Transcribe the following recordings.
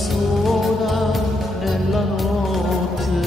sola nella notte.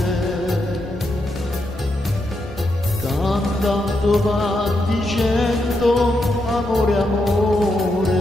Cantando va dicendo amore amore.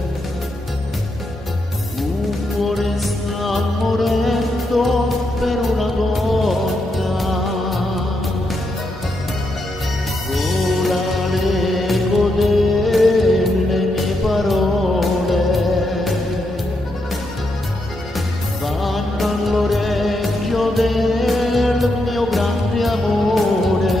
Grande amore.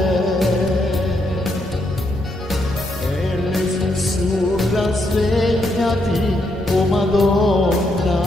E le sussurra svegliati, oh Madonna.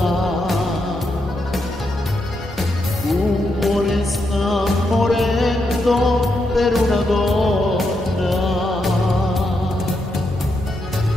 Un cuore sta morendo per una donna.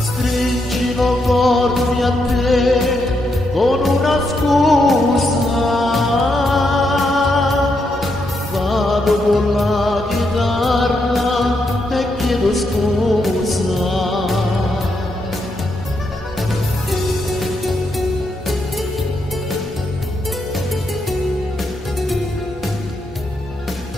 Stringilo forti a te con una scusa.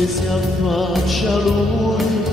Se si affaccia lui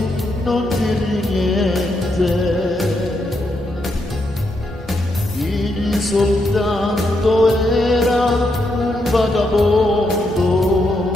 non dirgli niente. Digli soltanto era un vagabondo.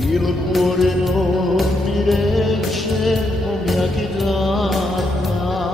Il cuore non mi regge mia chitarra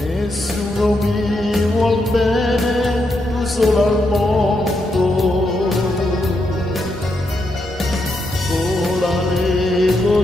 Nessuno mi vuol bene, solo al mondo.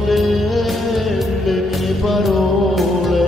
Delle mie parole,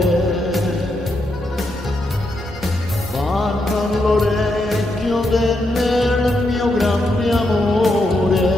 vanno all'orecchio del mio grande amore.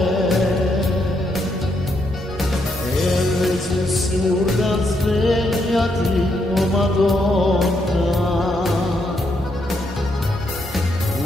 E le sussurra svegliati, oh Madonna.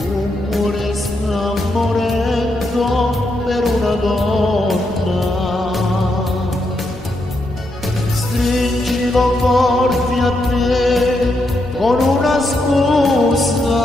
Un cuore sta morendo per una donna. Stringilo forti a te con una scusa.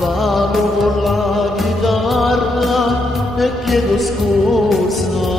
Vado con la chitarra e chiedo scusa.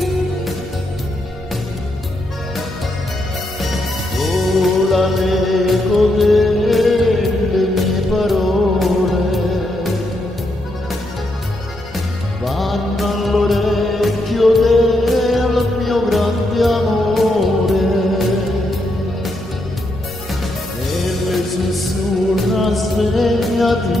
Svegliati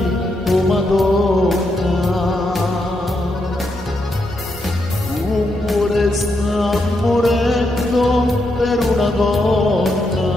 oh Madonna un cuore sta morendo per una donna.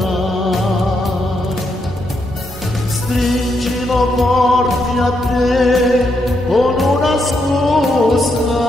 Stringilo forti a te con una scusa.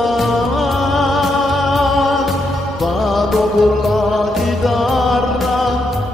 Vado con la chitarra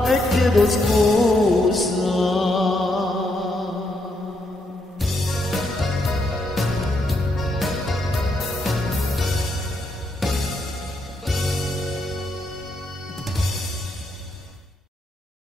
e chiedo scusa.